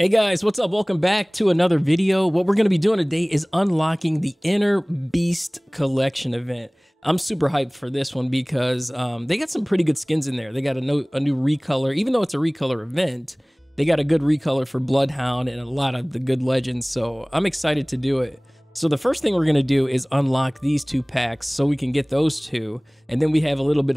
Hey guys, what's up? Welcome back to another video. What we're going to be doing today is unlocking the Inner Beast Collection event. I'm super hyped for this one because um, they got some pretty good skins in there. They got a, no, a new recolor, even though it's a recolor event, they got a good recolor for Bloodhound and a lot of the good legends, so I'm excited to do it. So the first thing we're going to do is unlock these two packs so we can get those two, and then we have a little bit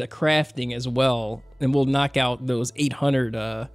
of crafting as well, and we'll knock out those 800 uh,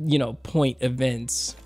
you know, point events.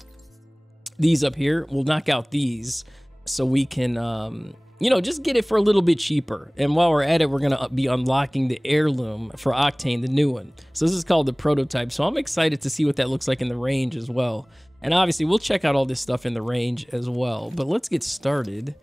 These up here, we'll knock out these so we can, um, you know, just get it for a little bit cheaper. And while we're at it, we're going to be unlocking the heirloom for Octane, the new one. So this is called the prototype. So I'm excited to see what that looks like in the range as well. And obviously, we'll check out all this stuff in the range as well. But let's get started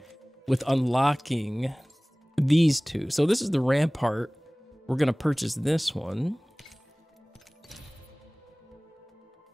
with unlocking these two. So this is the Rampart. We're going to purchase this one.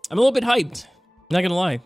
I'm a little bit hyped. Not gonna lie.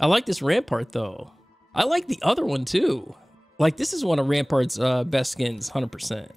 I like this Rampart though. I like the other one too. Like this is one of Rampart's uh, best skins, 100%.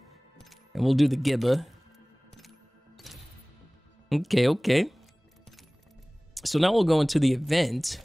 And we'll do the Gibba. Okay, okay. So now we'll go into the event.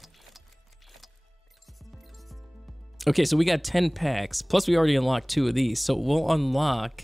Okay, so we got 10 packs. Plus we already unlocked two of these. So we'll unlock...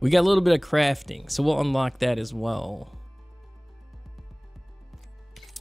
We got a little bit of crafting. So we'll unlock that as well.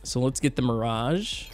So let's get the Mirage.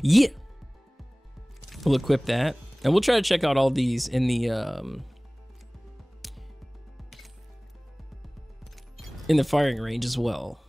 Yeah. We'll equip that. And we'll try to check out all these in the um in the firing range as well.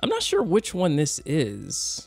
I'm not sure which one this is.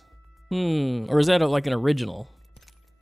Hmm. Or is that a, like an original?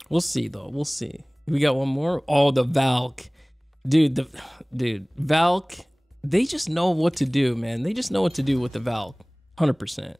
We'll see though. We'll see. We got one more. Oh, the Valk. Dude, the dude, Valk, they just know what to do, man. They just know what to do with the Valk. 100%.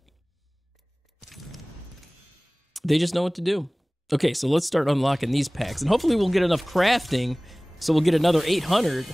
They just know what to do. Okay, so let's start unlocking these packs. And hopefully we'll get enough crafting, so we'll get another 800.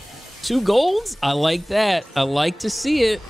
Two golds? I like that. I like to see it.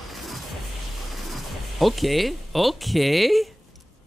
Okay, okay.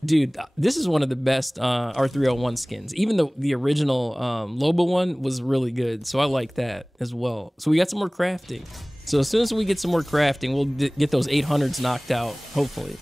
Dude, this is one of the best uh, R301 skins. Even the, the original um, Loba one was really good, so I like that as well. So we got some more crafting. So as soon as we get some more crafting, we'll get those 800s knocked out, hopefully.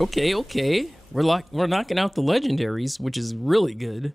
Okay, okay. We're lock we're knocking out the legendaries, which is really good.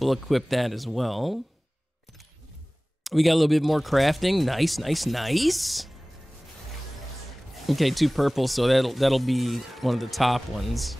We'll equip that as well. We got a little bit more crafting. Nice, nice, nice. Okay, two purple, so that'll that'll be one of the top ones.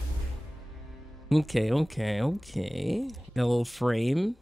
Okay, okay, okay. Got a little frame.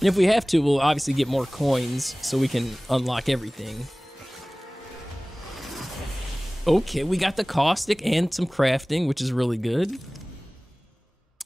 And if we have to, we'll obviously get more coins so we can unlock everything. Okay, we got the caustic and some crafting, which is really good.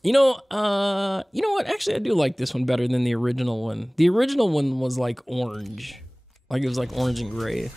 You know, uh, you know what? Actually, I do like this one better than the original one. The original one was like orange. Like it was like orange and gray.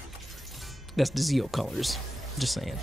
That's the Zeo colors. Just saying.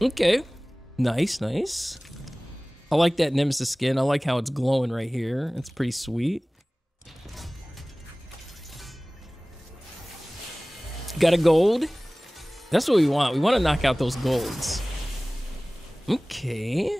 Okay. Nice, nice. I like that Nemesis skin. I like how it's glowing right here. It's pretty sweet. Got a gold. That's what we want. We want to knock out those golds. Okay.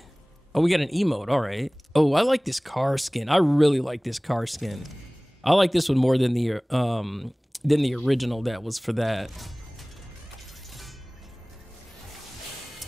Oh, we got an emote. All right. Oh, I like this car skin. I really like this car skin. I like this one more than the um than the original that was for that.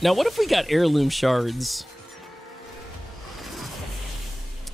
Now, what if we got heirloom shards?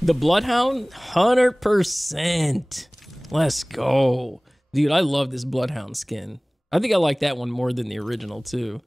The Bloodhound, 100%. Let's go. Dude, I love this Bloodhound skin. I think I like that one more than the original, too.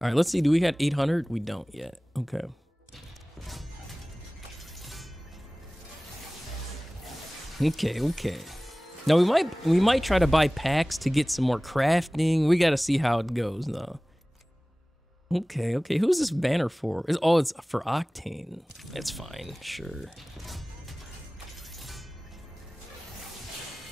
All right, let's see. Do we got 800? We don't yet. Okay. Okay, okay. Now we might we might try to buy packs to get some more crafting. We got to see how it goes though. Okay, okay. Who's this banner for? Oh, it's for Octane. It's fine, sure.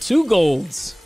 Two golds.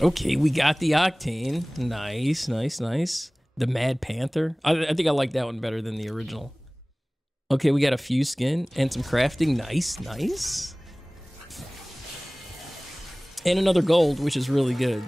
Okay, we got the Octane. Nice, nice, nice. The Mad Panther. I, I think I like that one better than the original. Okay, we got a few skin and some crafting. Nice, nice. And another gold, which is really good.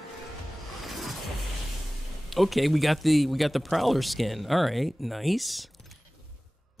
Okay, we got the we got the prowler skin. All right, nice.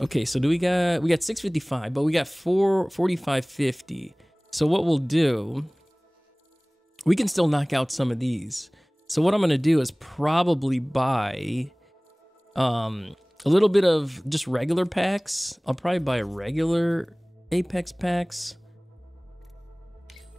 Okay, so do we got we got 655, but we got 4 4550. So what we'll do we can still knock out some of these. So what I'm going to do is probably buy um a little bit of just regular packs. I'll probably buy regular Apex packs.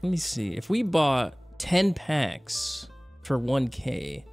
Let me see. If we bought 10 packs for 1k.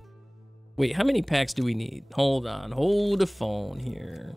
Wait, how many packs do we need? Hold on. Hold the phone here.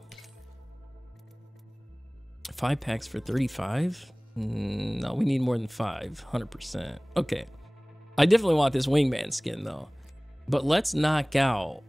Five packs for 35? Mm, no, we need more than five. 100%. Okay. I definitely want this wingman skin though. But let's knock out.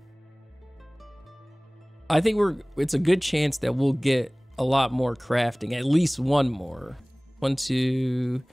I think we're it's a good chance that we'll get a lot more crafting. At least one more. One, two,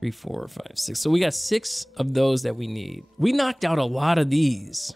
three, four, five, six. So we got six of those that we need. We knocked out a lot of these.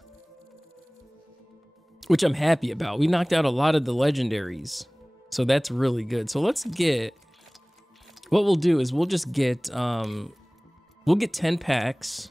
Which I'm happy about. We knocked out a lot of the legendaries. So that's really good. So let's get what we'll do is we'll just get um we'll get 10 packs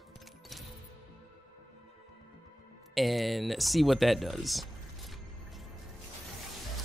and see what that does.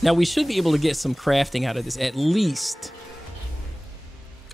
Now we should be able to get some crafting out of this at least.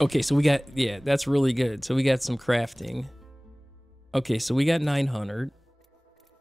Okay, so we got, yeah, that's really good. So we got some crafting. Okay, so we got 900.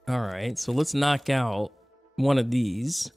All right, so let's knock out one of these.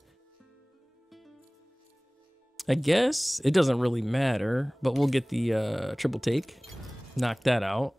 I guess it doesn't really matter, but we'll get the uh, triple take. Knock that out.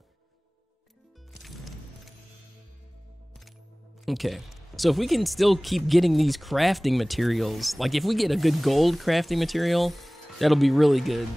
Okay. So if we can still keep getting these crafting materials, like if we get a good gold crafting material, that'll be really good.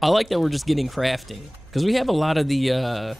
I like that we're just getting crafting because we have a lot of the, uh,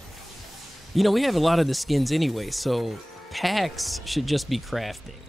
you know, we have a lot of the skins anyway. So packs should just be crafting.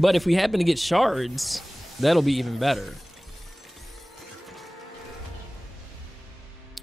But if we happen to get shards, that'll be even better.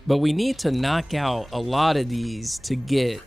But we need to knock out a lot of these to get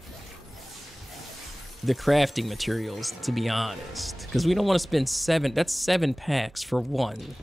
the crafting materials, to be honest. Because we don't want to spend seven, that's seven packs for one.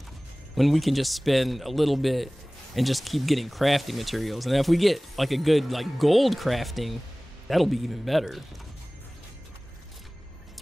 When we can just spend a little bit and just keep getting crafting materials. And if we get like a good like gold crafting, that'll be even better.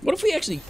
What if we actually,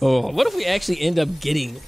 oh, what if we actually end up getting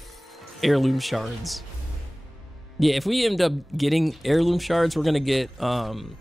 heirloom shards? Yeah, if we end up getting heirloom shards, we're gonna get um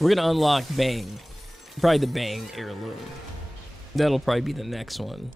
we're gonna unlock Bang. Probably the Bang heirloom. That'll probably be the next one.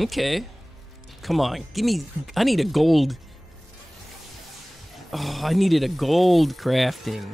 Okay. Come on. Give me I need a gold. Oh, I needed a gold crafting.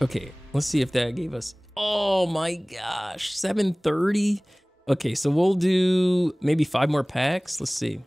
Okay, let's see if that gave us Oh my gosh, 730. Okay, so we'll do maybe five more packs. Let's see.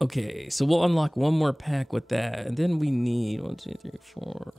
Okay, so we'll unlock one more pack with that. And then we need one, two, three, four.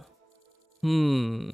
Hmm.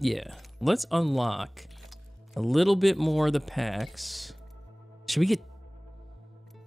Yeah. Let's unlock a little bit more of the packs. Should we get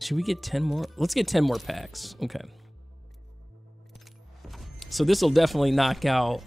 should we get 10 more? Let's get 10 more packs. Okay. So this will definitely knock out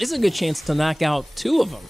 It's a good chance to knock out two of them.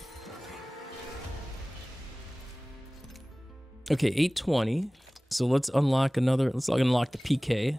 Okay, 820. So let's unlock another. Let's unlock the PK.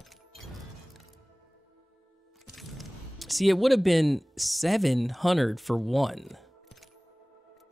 See, it would have been 700 for one.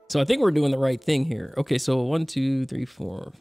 So I think we're doing the right thing here. Okay, so one, two, three, four.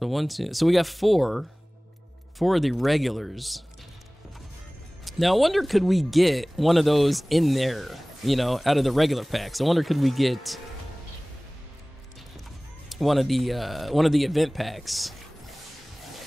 So one, two. So we got four. Four of the regulars. Now, I wonder, could we get one of those in there, you know, out of the regular packs? I wonder, could we get one of the uh, one of the event packs?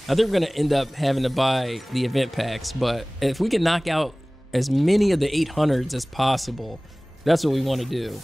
I think we're gonna end up having to buy the event packs, but if we can knock out as many of the 800s as possible, that's what we want to do.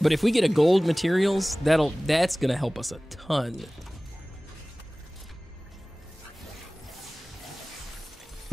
But if we get a gold materials, that'll that's gonna help us a ton.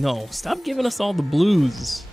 No, stop giving us all the blues.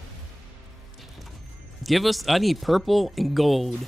Give us, I need purple and gold.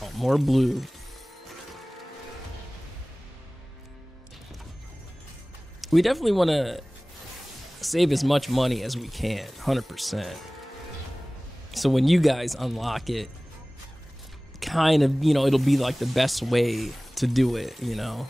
Oh, more blue. We definitely want to save as much money as we can, 100%. So when you guys unlock it, kind of, you know, it'll be like the best way to do it, you know?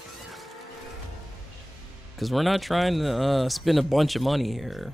Because we're not trying to uh, spend a bunch of money here.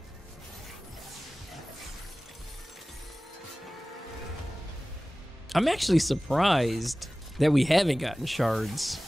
I'm actually surprised that we haven't gotten shards.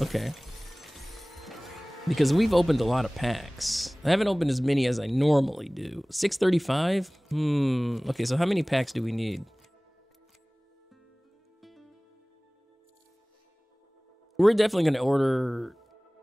Okay. Because we've opened a lot of packs. I haven't opened as many as I normally do. 635? Hmm. Okay, so how many packs do we need? We're definitely going to order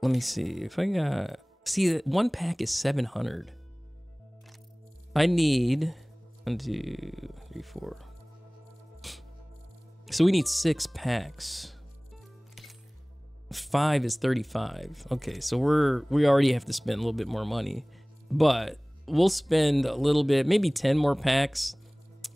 let me see. If I got... See, that one pack is 700. I need... One, two, three, four. So we need six packs. Five is 35. Okay, so we're we already have to spend a little bit more money. But we'll spend a little bit, maybe 10 more packs.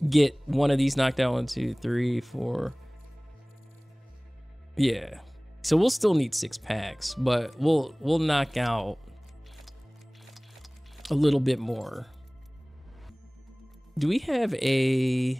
Get one of these knocked out. One, two, three, four. Yeah. So we'll still need six packs, but we'll we'll knock out a little bit more. Do we have a...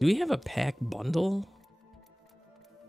Do we have a pack bundle?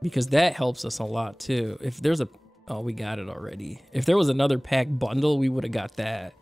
Because that helps us a lot too. If there's a... Oh, we got it already. If there was another pack bundle, we would have got that.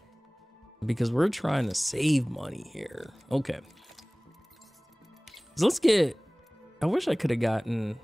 Because we're trying to save money here. Okay. So let's get... I wish I could have gotten...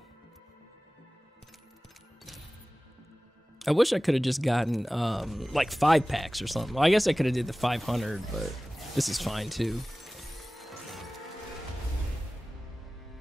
I wish I could have just gotten um, like five packs or something. Well, I guess I could have did the 500, but this is fine too.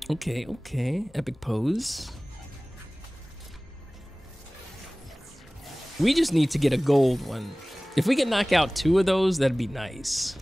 Okay, okay. Epic pose. We just need to get a gold one. If we can knock out two of those, that'd be nice.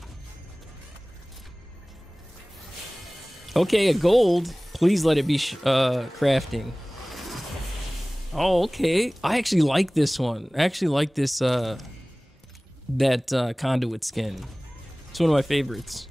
Okay, a gold. Please let it be uh, crafting. Oh, okay. I actually like this one. I actually like this, uh, that uh, conduit skin. It's one of my favorites.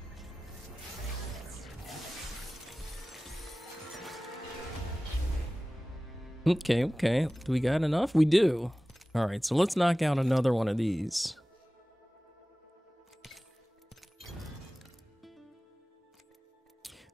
Okay, okay. Do we got enough? We do. All right, so let's knock out another one of these.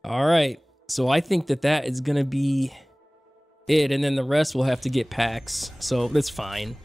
All right, so I think that that is going to be it, and then the rest will have to get packs, so that's fine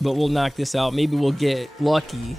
but we'll knock this out. Maybe we'll get lucky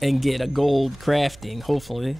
and get a gold crafting, hopefully.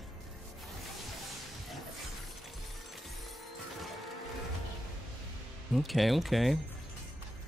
Okay, okay.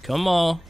Come on.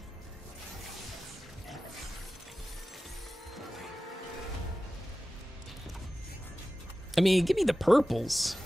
I mean, give me the purples.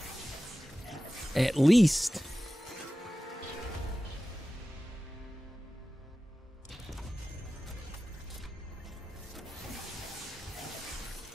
At least.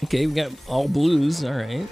Okay, we got all blues. All right.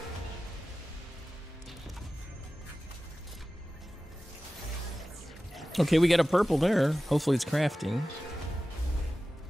Okay, we got a purple there. Hopefully it's crafting.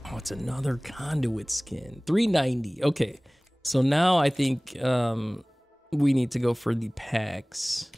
Oh, it's another conduit skin. 390. Okay. So now I think um, we need to go for the packs.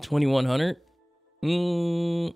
2100. Mm.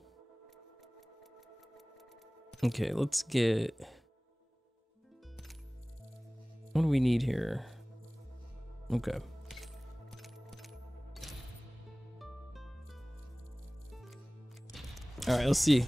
Okay, let's get... What do we need here? Okay. All right, let's see.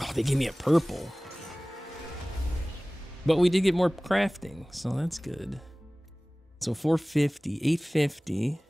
Oh, they gave me a purple. But we did get more crafting, so that's good. So 450, 850.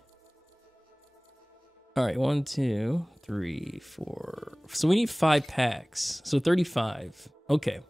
All right, one, two, three, four. So we need five packs. So 35. Okay.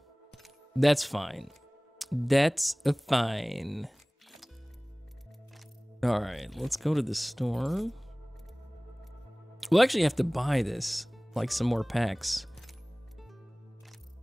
That's fine. That's a fine. All right, let's go to the store. We'll actually have to buy this, like some more packs.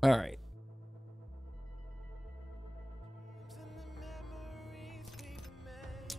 All right.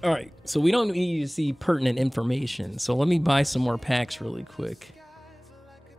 All right, so we don't need to see pertinent information. So let me buy some more packs really quick.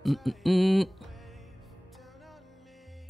Mm -mm -mm.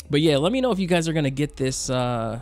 But yeah, let me know if you guys are gonna get this. Uh,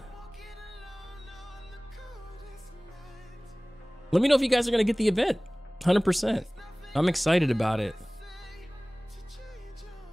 let me know if you guys are gonna get the event. 100%. I'm excited about it.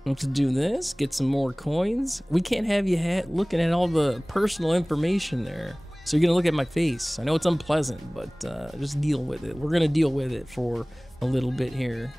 Let's do this. Get some more coins. We can't have you looking at all the personal information there. So you're gonna look at my face. I know it's unpleasant, but uh, just deal with it. We're gonna deal with it for a little bit here.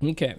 Okay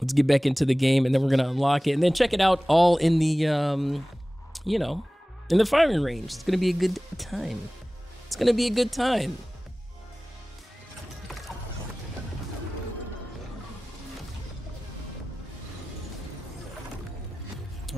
let's get back into the game and then we're gonna unlock it and then check it out all in the um you know, in the firing range. It's gonna be a good time. It's gonna be a good time.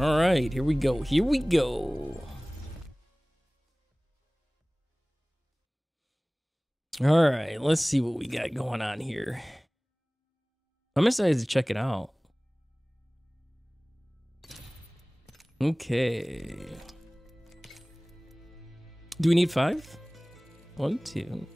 All right, here we go. Here we go. All right, let's see what we got going on here. I'm excited to check it out. Okay. Do we need five? One, two,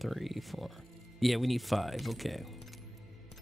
three, four. Yeah, we need five. Okay.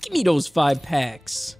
Give me those five packs.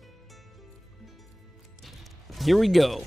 Here we go.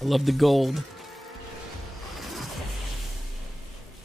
I love the gold.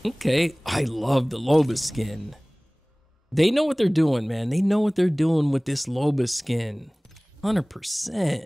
Okay, I love the Loba skin. They know what they're doing, man. They know what they're doing with this Loba skin. 100%.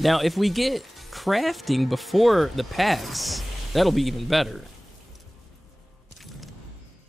Now, if we get crafting before the packs, that'll be even better.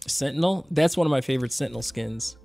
Sentinel, that's one of my favorite Sentinel skins.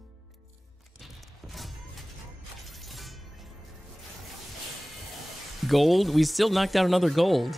Gold, we still knocked out another gold.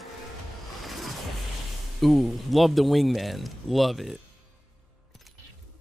Ooh, love the wingman. Love it.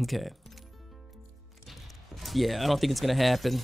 Okay. Yeah, I don't think it's gonna happen.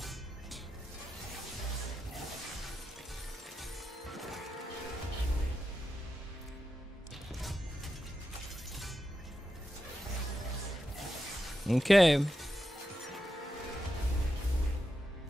Okay.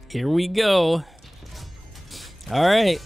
Here we go. All right.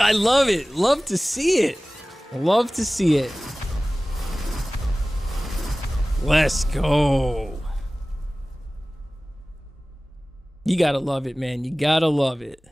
I love it. Love to see it. Love to see it. Let's go. You gotta love it, man. You gotta love it.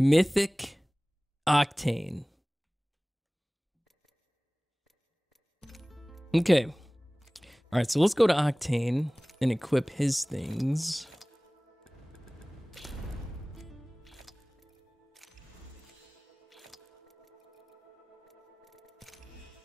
Mythic Octane. Okay. All right, so let's go to Octane and equip his things.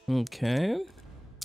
Okay.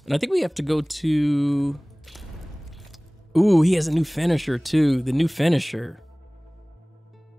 And I think we have to go to... Ooh, he has a new finisher too. The new finisher.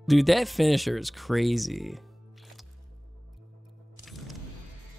Dude, that finisher is crazy.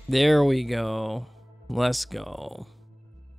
There we go. Let's go.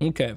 Okay.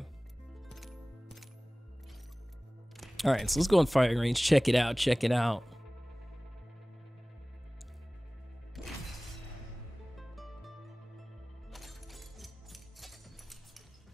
All right, so let's go on firing range. Check it out. Check it out.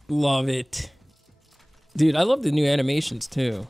Love it. Dude, I love the new animations too.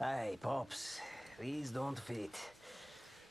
Hey, Pops. These don't fit.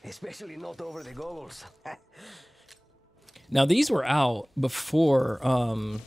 Especially not over the goggles. now, these were out before, um...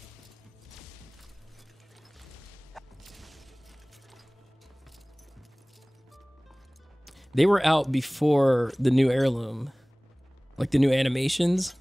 They were out before the new heirloom. Like the new animations.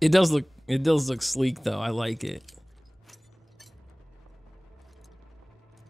It does look it does look sleek though. I like it.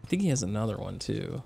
I think he has another one too.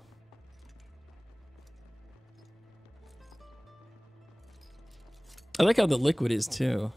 I like how the liquid is too.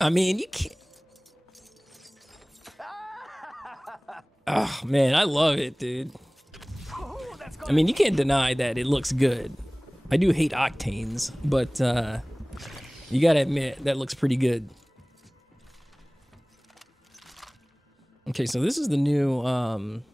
I mean, you can't. Oh man, I love it, dude. I mean, you can't deny that it looks good. I do hate octanes, but uh, you gotta admit that looks pretty good. Okay, so this is the new um,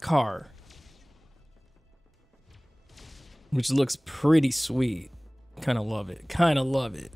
car, which looks pretty sweet. Kind of love it. Kind of love it.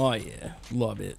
Oh yeah, love it.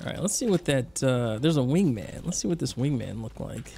All right, let's see what that, uh, there's a wingman. Let's see what this wingman look like.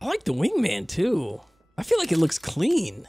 I like the wingman too. I feel like it looks clean.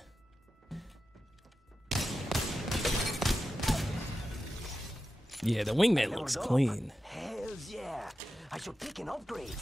Yeah, the wingman looks clean. Hells yeah. I should pick an upgrade.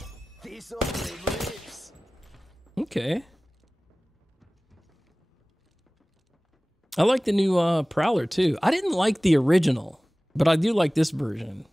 This upgrade rips. Okay. I like the new uh, Prowler too. I didn't like the original, but I do like this version.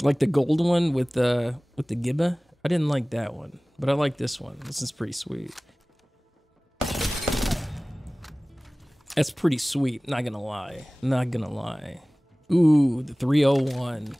Like the gold one with the with the Gibba. I didn't like that one, but I like this one. This is pretty sweet. That's pretty sweet, not gonna lie. Not gonna lie. Ooh, the 301.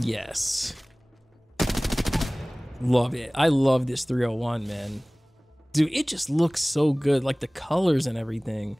Yes. Love it. I love this 301, man. Dude, it just looks so good. Like the colors and everything.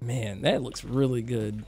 Man, that looks really good.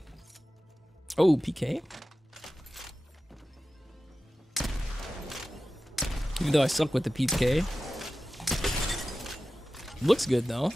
Oh, PK. Even though I suck with the PK. Looks good though.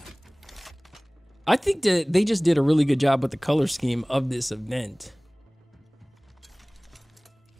I think that they just did a really good job with the color scheme of this event.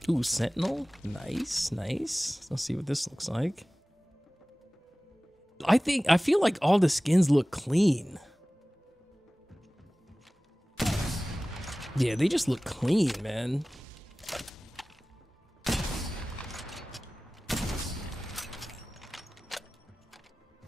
Ooh, Sentinel. Nice, nice. Let's see what this looks like. I think, I feel like all the skins look clean. Yeah, they just look clean, man.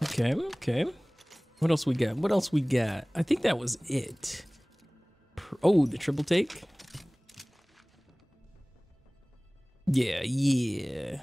Okay, okay. What else we got? What else we got? I think that was it. Oh, the triple take. Yeah, yeah.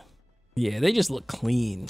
Yeah, they just look clean.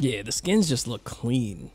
Yeah, the skins just look clean.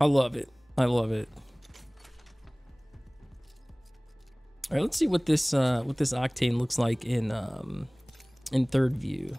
I love it. I love it. All right, let's see what this uh what this octane looks like in um in third view.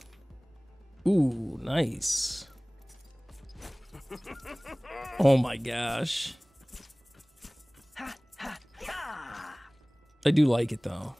Ooh, nice. Oh my gosh. I do like it though.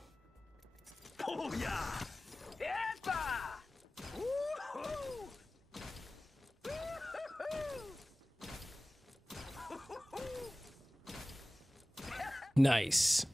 Nice.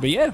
But yeah,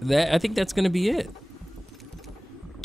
that I think that's gonna be it.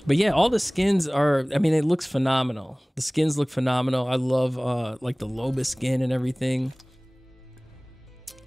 But yeah, all the skins are, I mean, it looks phenomenal. The skins look phenomenal. I love uh, like the Loba skin and everything.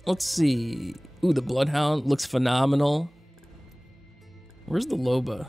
Let's see. Ooh, the Bloodhound looks phenomenal. Where's the Loba?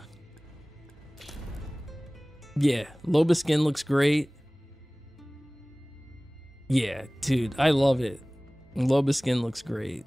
Yeah, Loba skin looks great. Yeah, dude, I love it. Loba skin looks great.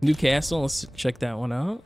Newcastle, let's check that one out.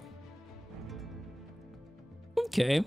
Okay.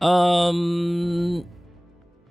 Um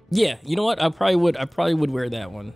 Yeah, you know what? I probably would I probably would wear that one.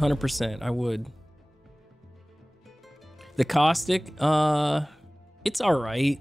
100%. I would. The caustic, uh it's all right.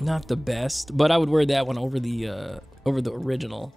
Not the best, but I would wear that one over the uh over the original.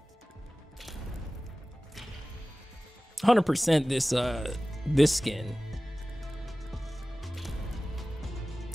100% this uh this skin.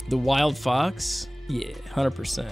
The wild fox? Yeah, 100%.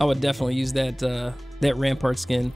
I would definitely use that uh, that Rampart skin.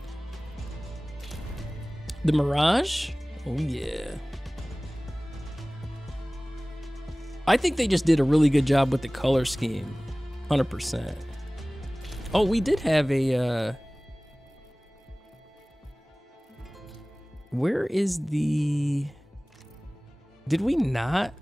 The Mirage? Oh yeah. I think they just did a really good job with the color scheme. 100%. Oh, we did have a... Uh... Where is the... Did we not?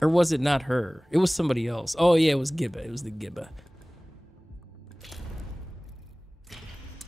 Or was it not her? It was somebody else. Oh yeah, it was Gibba. It was the Gibba.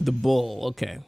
The bull. Okay.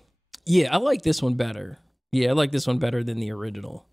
Yeah, I like this one better. Yeah, I like this one better than the original.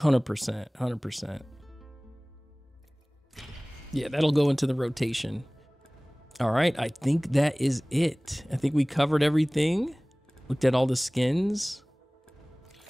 100%. 100%. Yeah, that'll go into the rotation. All right, I think that is it. I think we covered everything. Looked at all the skins.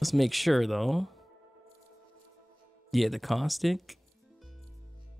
Let's make sure, though. Yeah, the caustic.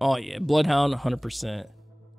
Oh, yeah, Bloodhound, 100%.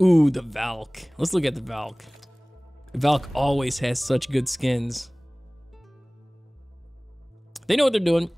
Ooh, the Valk. Let's look at the Valk. Valk always has such good skins. They know what they're doing.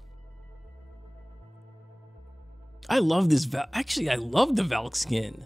I love this Valk. Actually, I love the Valk skin.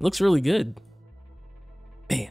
looks really good. Man.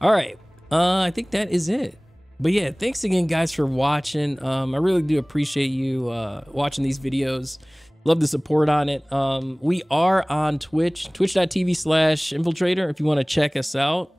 All right. Uh, I think that is it. But yeah, thanks again, guys, for watching. Um, I really do appreciate you uh, watching these videos. Love the support on it. Um, we are on Twitch, twitch.tv slash nphiltrator if you want to check us out.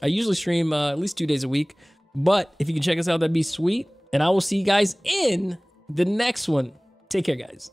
I usually stream uh, at least two days a week, but if you can check us out, that'd be sweet. And I will see you guys in the next one. Take care, guys.